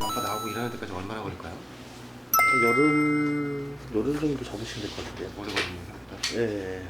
아까 나오고 일하는 데까지 얼마나 걸릴까요? 열흘 열흘 정도 잡으시면 될 것 같은데요. 오래 걸리는 생각보다. 예.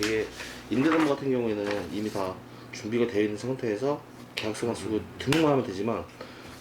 이게 임대건물 같은 경우에는 이미 다 준비가 되어 있는 상태에서 계약서만 쓰고 등록만 하면 되지만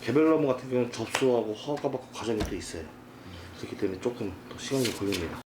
개별 업무 같은 경우는 접수하고 허가 받고 과정이 또 있어요. 그렇기 때문에 조금 더 시간이 걸립니다.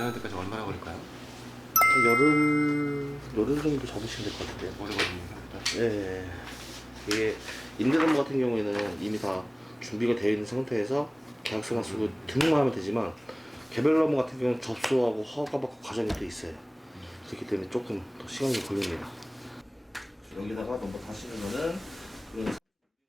일하는 데까지 얼마나 걸릴까요? 열흘 열흘 정도 잡으시면 될 것 같은데요. 오래 걸리는 생각보다. 예. 이게 임대건물 같은 경우에는 이미 다 준비가 되어 있는 상태에서 계약서만 쓰고 등록만 하면 되지만 개별 업무 같은 경우는 접수하고 허가받고 과정이 또 있어요. 그렇기 때문에 조금 더 시간이 걸립니다. 여기다가 넘버 거는 이건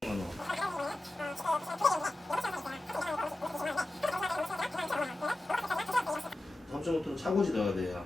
3만 원. 다음 주부터는 넣어야 돼요.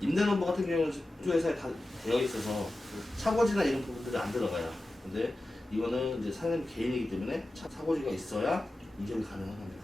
임대 넘버 같은 경우는 주회사에 다 되어 있어서 차고지나 이런 부분들이 안 들어가요. 근데 이거는 이제 사장님 개인이기 때문에 차, 차고지가 있어야 이적이 가능한 겁니다.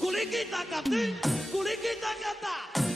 Kulikita kati, kulikita kata,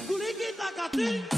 kulikita kati, kulikita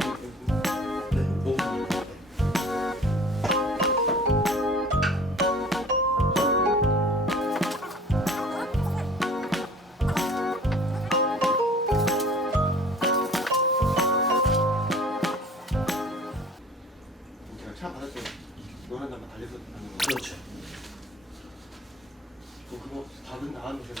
받은 다음에 제가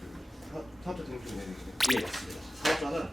그 사- 사업자 등록 좀 내야 되겠네요. 예, 맞습니다. 사업자는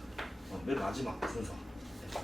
어, 맨 마지막 순서. 네.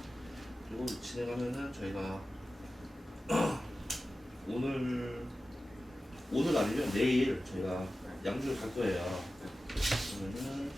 그리고 진행하면은 저희가 오늘 오늘 아니면 내일 저희가 양주를 갈 거예요. 그러면은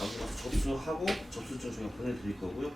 양주 가서 접수하고 접수증 저희가 보내드릴 거고요.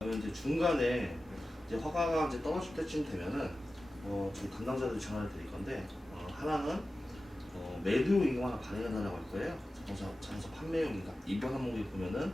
그러면 이제 중간에 이제 허가가 이제 떨어질 때쯤 되면은 어, 저희 담당자들이 전화를 드릴 건데 어, 하나는 어, 매도용 인감 하나 발행해달라고 할 거예요. 자동차, 판매용 인감. 이번 항목에 보면은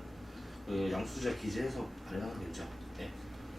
그 양수자 기재해서 발행하는 게 있죠. 네.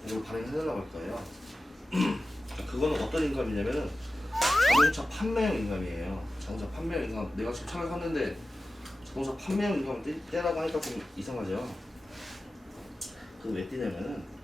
그걸 발행해달라고 할 거예요. 그거는 어떤 인감이냐면은 자동차 판매용 인감이에요. 자동차 판매용 인감. 내가 지금 차를 샀는데 자동차 판매용 인감을 떼, 떼라고 하니까 좀 이상하죠. 그거 왜 떼냐면은 자,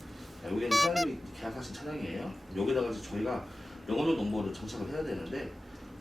여기는 사장님이 계약하신 차량이에요. 여기다가 이제 저희가 영업용 넘버를 장착을 해야 되는데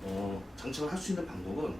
어, 장착을 할 수 있는 방법은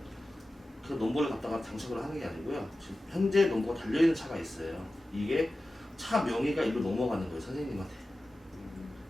그 넘버를 갖다가 장착을 하는 게 아니고요. 지금 현재 넘버가 달려있는 차가 있어요. 이게 차 명의가 일로 넘어가는 거예요, 선생님한테.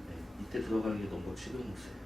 네, 이때 들어가는 게 넘버 취등록세예요.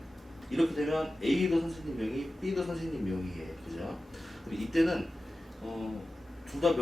이렇게 되면 A도 선생님 명의, B도 선생님 명의예요. 그죠? 이때는 어, 둘다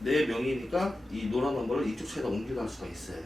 내 명의니까 이 노란 넘버를 이쪽 차에다 옮겨갈 수가 있어요.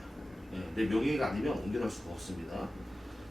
예, 내 명의가 아니면 옮겨갈 수가 없습니다.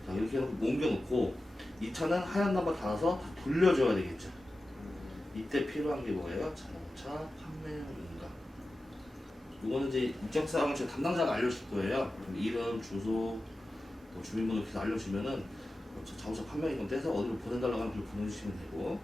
자, 이렇게 해놓고 옮겨놓고 이 차는 하얀 넘버 달아서 다 돌려줘야 되겠죠. 이때 필요한 게 뭐예요? 자동차 판매용인가. 이거는 이제 입장사항을 제 담당자가 알려줄 거예요. 그럼 이름, 주소, 뭐 주민번호 이렇게 알려주면은 자동차 판매용인 떼서 어디로 보내달라고 하면 그걸 보내주시면 되고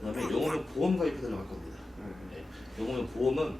그 다음에 영어면 보험 가입해 달라고 할 겁니다. 네. 영어면 보험은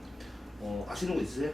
어, 아시는 거 있으세요?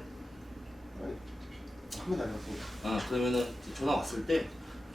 안 해봤습니다. 아 그러면은 전화 왔을 때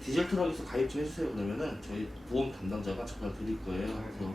디젤 트럭에서 가입 좀 해주세요 그러면은 저희 보험 담당자가 전화 드릴 거예요. 그래서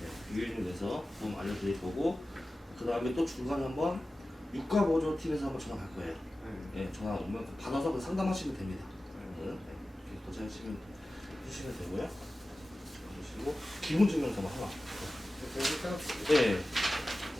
네, 비교인을 내서 보험 알려드릴 거고 그 다음에 또 중간에 한번 유가 보조 팀에서 한번 전화 갈 거예요. 네. 네, 전화 오면 받아서 그 상담하시면 됩니다. 네, 네, 이렇게 거절하시면 해주시면 되고요. 그리고 기본 증명서만 하나. 네,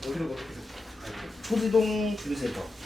어디로 어떻게 갈까요? 초지동 주민센터.